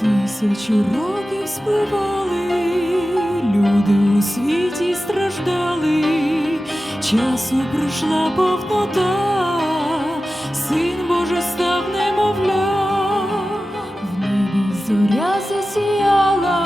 Тисячі років спливали, люди у світі страждали, часу прийшла повнота, син Божий став немовля, в небі зоря засіяла,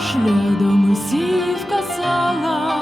шлях до Месії вказала,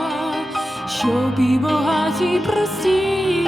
щоб і багаті прості,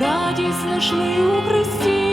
радість знайшли у Христі,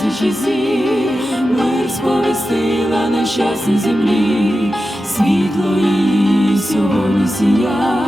безлічі зір, мир сповістила нещасній землі, світло її сьогодні сія,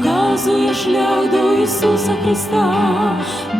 вказує шлях до Ісуса Христа,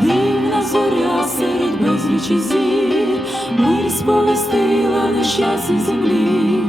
дивна зоря серед безлічі зір, мир сповістила нещасній землі,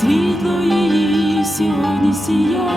світло її сьогодні сія,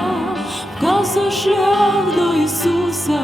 вказує шлях до Ісуса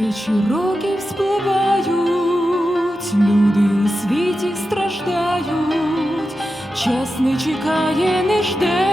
Тисячі років спливають, люди у світі страждають, час не чекає, не жде,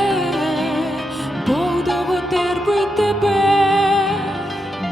Бог довго терпить тебе,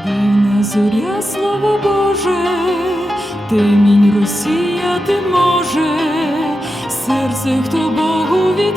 дивна зоря, слово Боже, темінь розсіяти може, серце, хто Богу відкрив,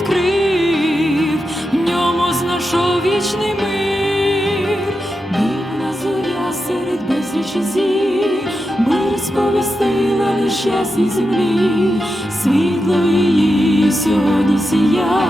серед безлічі зір, мир сповістила нещасній землі, світло її сьогодні сія,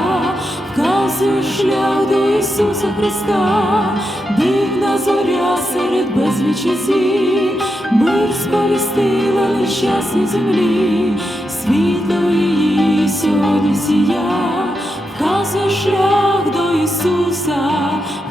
вказує шлях до Ісуса Христа, дивна зоря серед безлічі зір, мир сповістила нещасній землі, світло її сьогодні сія, вказує шлях до Ісуса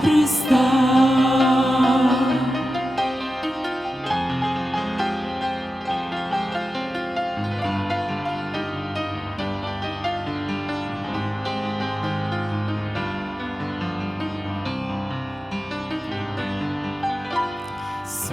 Христа.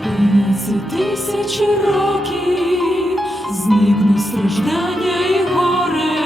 Спиняться тисячі років, зникнуть страждання і горе,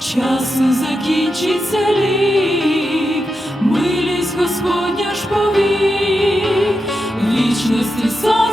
часу закінчиться лік, милість Господня ж повік, вічності сонця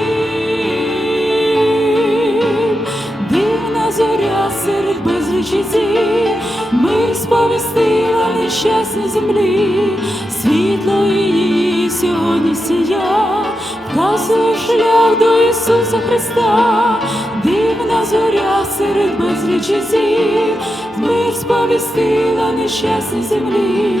зоря серед безлічі зір, мир сповістила нещасній землі, світло її сьогодні сія, вказує шлях до Ісуса Христа, дивна зоря серед безлічі зір, мир сповістила нещасній землі,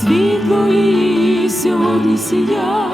світло її сьогодні сія,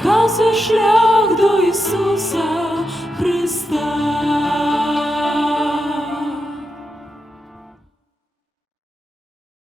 вказує шлях до Ісуса.